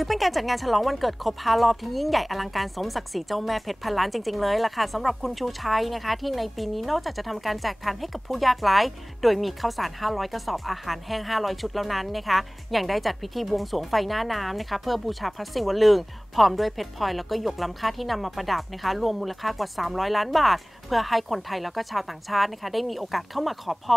ือเป็นการจัดงานฉลองวันเกิดครบ5รอบที่ยิ่งใหญ่อลังการสมศักดิ์ศรีเจ้าแม่เพชรพันล้านจริง ๆ เลยล่ะค่ะสำหรับคุณชูชัยนะคะ ที่ในปีนี้นอกจากจะทำการแจกทานให้กับผู้ยากไร้โดยมีข้าวสาร 500 กระสอบอาหารแห้ง 500 ชุดแล้วนั้นนะคะยังได้จัดพิธีบวงสรวงไฟหน้าน้ำนะคะ เพื่อบูชาพระศิวลึงค์ พร้อมด้วยเพชรพลอยแล้วก็หยกล้ำค่าที่นำมาประดับนะคะ รวมมูลค่ากว่า 300 ล้านบาท เพื่อให้คนไทยแล้วก็ชาวต่างชาตินะคะ ได้มีโอกาสเข้ามาขอพ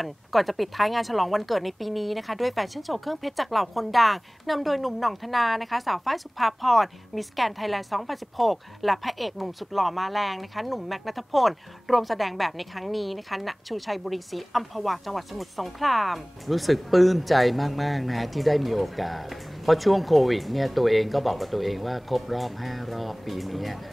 ร ก่อนจะปิดท้ายงานฉลองวันเกิดในปีนี้นะคะ ด้วยแฟชั่นโชว์เครื่องเพชรจากเหล่าคนดังนำโดยหนุ่มหน่องธนานะคะสาวฝ้ายสุภาพรมิสแกนไทยแลนด์ 2016 และพระเอกหนุ่มสุดหล่อมาแรงนะคะหนุ่มแม็กนัทพลรวมแสดงแบบในครั้งนี้นะคะณชูชัยบุรีศรีอัมพวาจังหวัดสมุทรสงคราม รู้สึกปลื้มใจมาก ๆ นะฮะที่ได้มีโอกาส เพราะช่วงโควิดเนี่ยตัวเองก็บอกกับตัวเองว่าครบรอบ 5 รอบปีนี้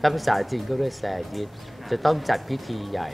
ถ้าภาษาจีนก็เรียกแซยิดจะต้องจัดพิธีใหญ่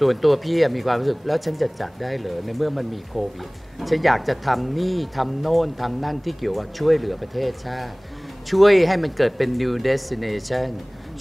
ส่วนตัวพี่มีความรู้สึกแล้วฉันจะจัดได้เหรอในเมื่อมันมีโควิด ฉันอยากจะทำนี่ทำโน่นทำนั่นที่เกี่ยวกับช่วยเหลือประเทศชาติ ช่วยให้มันเกิดเป็น new destination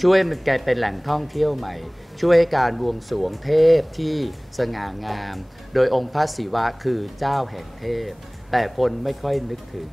ช่วยมันกลายเป็นแหล่งท่องเที่ยวใหม่ ช่วยให้การบวงสรวงเทพที่สง่างาม โดยองค์พระศิวะคือเจ้าแห่งเทพ แต่คนไม่ค่อยนึกถึง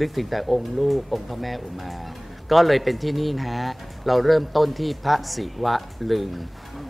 นึกถึงแต่องค์ลูกองค์พระแม่อุมา ก็เลยเป็นที่นี่นะฮะ เราเริ่มต้นที่พระศิวะลึง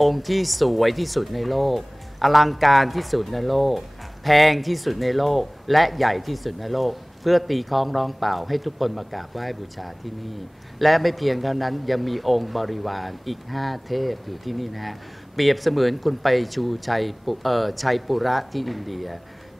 องค์ที่สวยที่สุดในโลก อลังการที่สุดในโลก แพงที่สุดในโลก และใหญ่ที่สุดในโลก เพื่อตีคล้องร้องเป่าให้ทุกคนมากราบไหว้บูชาที่นี่ และไม่เพียงเท่านั้นยังมีองค์บริวารอีก 5 เทพอยู่ที่นี่นะฮะ เปรียบเสมือนคุณไปชูชัยปุเอ่อชัยปุระที่อินเดีย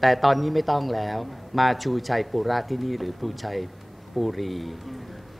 แต่ตอนนี้ไม่ต้องแล้ว มาชูชัยปุระที่นี่หรือปูชัยปุรี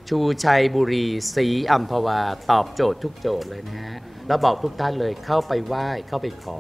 ชูชัยบุรีศรีอัมพวา ตอบโจทย์ทุกโจทย์เลยนะฮะแล้วบอกทุกท่านเลยเข้าไปไหว้เข้าไปขอ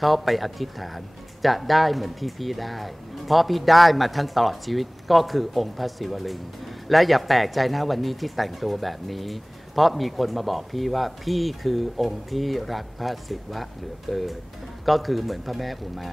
เข้าไปอธิษฐาน จะได้เหมือนที่พี่ได้ เพราะพี่ได้มาทั้งตลอดชีวิตก็คือองค์พระศิวลึง และอย่าแปลกใจนะวันนี้ที่แต่งตัวแบบนี้ เพราะมีคนมาบอกพี่ว่าพี่คือองค์ที่รักพระศิวะเหลือเกิน ก็คือเหมือนพระแม่อุมา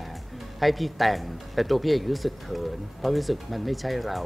ให้พี่แต่งแต่ตัวพี่เองรู้สึกเขิน เพราะรู้สึกมันไม่ใช่เรา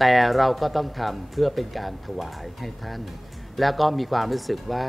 แต่เราก็ต้องทำเพื่อเป็นการถวายให้ท่าน แล้วก็มีความรู้สึกว่า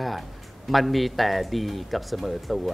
มันมีแต่ดีกับเสมอตัว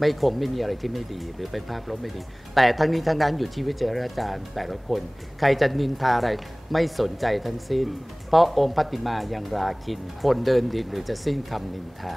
ไม่คงไม่มีอะไรที่ไม่ดี หรือเป็นภาพลบไม่ดี แต่ทั้งนี้ทั้งนั้นอยู่ที่วิจารณญาณแต่ละคน ใครจะนินทาอะไรไม่สนใจทั้งสิ้น เพราะองค์ปฏิมายังราคิน คนเดินดินหรือจะสิ้นคำนินทา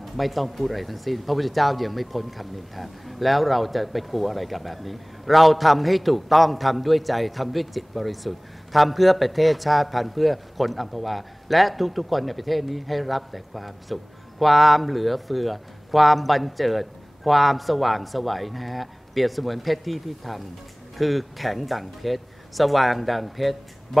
ไม่ต้องพูดอะไรทั้งสิ้น พระพุทธเจ้ายังไม่พ้นคำนินทา แล้วเราจะไปกลัวอะไรกับแบบนี้ เราทำให้ถูกต้องทำด้วยใจทำด้วยจิตบริสุทธิ์ ทำเพื่อประเทศชาติพันเพื่อคนอัมพวา และทุกๆคนในประเทศนี้ให้รับแต่ความสุข ความเหลือเฟือ ความบันเจิด ความสว่างสวัยนะฮะเปรียบเสมือนเพชรที่พี่ทำคือแข็งดังเพชร สว่างดังเพชร บ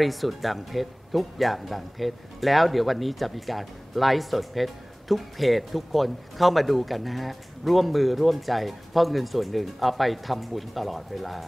ริสุทธิ์ดังเพชร ทุกอย่างดังเพชร แล้วเดี๋ยววันนี้จะมีการไลฟ์สดเพชรทุกเพจทุกคนเข้ามาดูกันนะฮะ ร่วมมือร่วมใจ เพราะเงินส่วนหนึ่งเอาไปทำบุญตลอดเวลา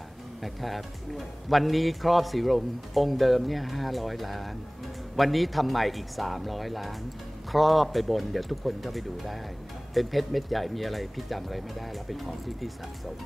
นะครับวันนี้ครอบสีลมองค์เดิมเนี่ย500 ล้าน วันนี้ทำใหม่อีก 300 ล้าน ครอบไปบนเดี๋ยวทุกคนก็ไปดูได้ เป็นเพชรเม็ดใหญ่มีอะไรพี่จำอะไรไม่ได้แล้วเป็นของที่พี่สะสม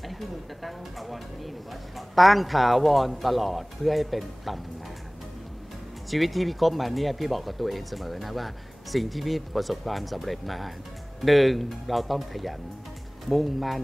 อันนี้คือมึงจะตั้งถาวรที่นี่หรือว่าเฉพาะตั้งถาวรตลอดเพื่อให้เป็นตำนาน ชีวิตที่พี่คบมาเนี่ยพี่บอกกับตัวเองเสมอนะว่า สิ่งที่พี่ประสบความสำเร็จมาหนึ่งเราต้องขยันมุ่งมั่น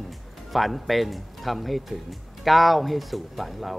ฝันเป็นทำให้ถึง ก้าวให้สู่ฝันเรา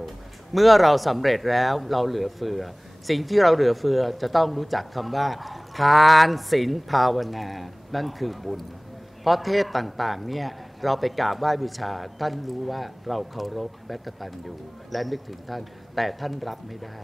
เมื่อเราสำเร็จแล้วเราเหลือเฟือ สิ่งที่เราเหลือเฟือจะต้องรู้จักคำว่า ทานศีลภาวนา นั่นคือบุญ เพราะเทพต่างๆเนี่ยเราไปกราบไหว้บูชา ท่านรู้ว่าเราเคารพและกตัญญูและนึกถึงท่าน แต่ท่านรับไม่ได้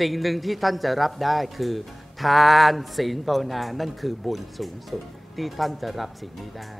สิ่งหนึ่งที่ท่านจะรับได้คือ ทานศีลภาวนานั่นคือบุญสูงสุดที่ท่านจะรับสิ่งนี้ได้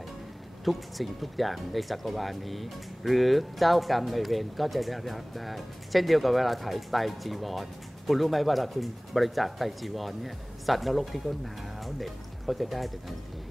ทุกสิ่งทุกอย่างในจักรวาลนี้ หรือเจ้ากรรมในายเวรก็จะได้รับได้ เช่นเดียวกับเวลาถ่ายไตจีวร คุณรู้ไหมว่าเวลาคุณบริจาคไตจีวรเนี่ยสัตว์นรกที่เขาหนาวเหน็บเขาจะได้แต่ทันที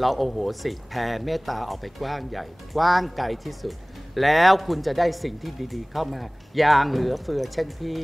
เราโอโหสิแผ่เมตตาออกไปกว้างใหญ่ กว้างไกลที่สุด แล้วคุณจะได้สิ่งที่ดีๆ เข้ามาอย่างเหลือเฟือเช่นพี่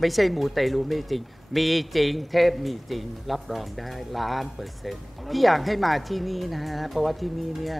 ไม่ใช่มูเตลูไม่จริง มีจริงเทพมีจริงรับรองได้ล้านเปอร์เซ็นต์พี่อยากให้มาที่นี่นะฮะเพราะว่าที่นี่เนี่ย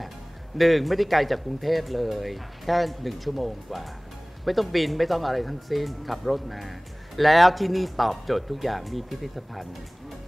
หนึ่งไม่ได้ไกลจากกรุงเทพเลย แค่หนึ่งชั่วโมงกว่า ไม่ต้องบินไม่ต้องอะไรทั้งสิ้นขับรถมา แล้วที่นี่ตอบโจทย์ทุกอย่างมีพิพิธภัณฑ์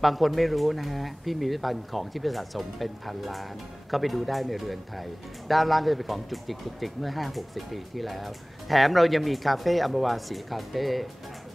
บางคนไม่รู้นะฮะ พี่มีพิพิธภัณฑ์ของที่เป็นสะสมเป็นพันล้าน เข้าไปดูได้ในเรือนไทย ด้านล่างก็จะเป็นของจุกจิกจุกจิกเมื่อ 5 60 ปีที่แล้ว แถมเรายังมีคาเฟ่อัมบวาสีคาเฟ่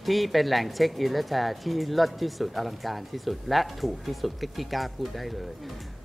ที่เป็นแหล่งเช็คอินและแชร์ที่เลิศที่สุดอลังการที่สุด และถูกที่สุดที่กล้าพูดได้เลย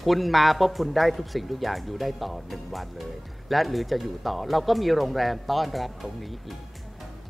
คุณมาปุ๊บคุณได้ทุกสิ่งทุกอย่างอยู่ได้ต่อหนึ่งวันเลย และหรือจะอยู่ต่อเราก็มีโรงแรมต้อนรับตรงนี้อีก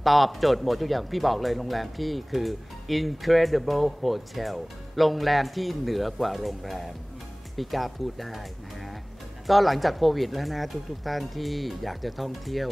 ตอบโจทย์หมดทุกอย่างพี่บอกเลยโรงแรมพี่คือ incredible hotel โรงแรมที่เหนือกว่าโรงแรมพี่กล้าพูดได้นะฮะก็หลังจากโควิดแล้วนะทุกๆทท่านที่อยากจะท่องเที่ยว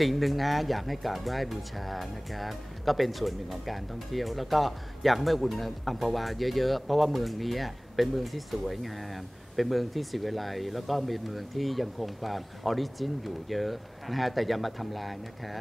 สิ่งหนึ่งนะอยากให้กราบไหว้บูชานะครับ ก็เป็นส่วนหนึ่งของการท่องเที่ยว แล้วก็อยากให้อุ่นอัมพวาเยอะๆ เพราะว่าเมืองนี้เป็นเมืองที่สวยงาม เป็นเมืองที่ศิวิไลซ์แล้วก็เป็นเมืองที่ยังคงความ original อยู่เยอะนะฮะแต่อย่ามาทำลายนะคะ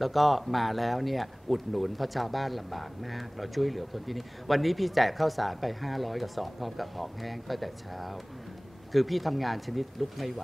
แล้วก็มาแล้วเนี่ยอุดหนุนเพราะชาวบ้านลำบากมาก เราช่วยเหลือคนที่นี่ วันนี้พี่แจกข้าวสารไป 500กระสอบพร้อมกับของแห้งตั้งแต่เช้า คือพี่ทำงานชนิดลุกไม่ไหว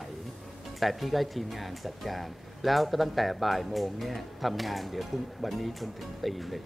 แต่พี่ก็ทีมงานจัดการ แล้วก็ตั้งแต่บ่ายโมงเนี่ยทำงานเดี๋ยวพรุ่งวันนี้จนถึงตีหนึ่ง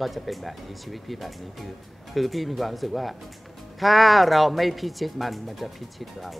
ก็จะเป็นแบบนี้ชีวิตพี่แบบนี้คือ คือพี่มีความรู้สึกว่า ถ้าเราไม่พิชิตมันมันจะพิชิตเรา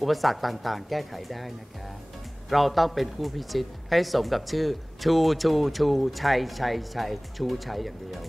อุปสรรคต่างๆ แก้ไขได้นะคะ เราต้องเป็นผู้พิชิตให้สมกับชื่อ ชูชูชูชัยชัยชัยชูชัยอย่างเดียว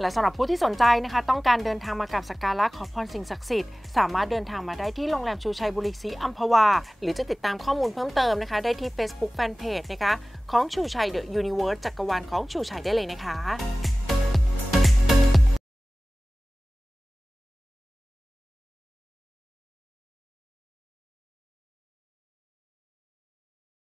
และสำหรับผู้ที่สนใจนะคะ ต้องการเดินทางมากับสักการะขอพรสิ่งศักดิ์สิทธิ์สามารถเดินทางมาได้ที่โรงแรมชูชัยบุรีศรีอัมพวา หรือจะติดตามข้อมูลเพิ่มเติมนะคะ ได้ที่ Facebook Fanpage นะคะของชูชัย The Uni verse จักรวาลของชูชัยได้เลยนะคะ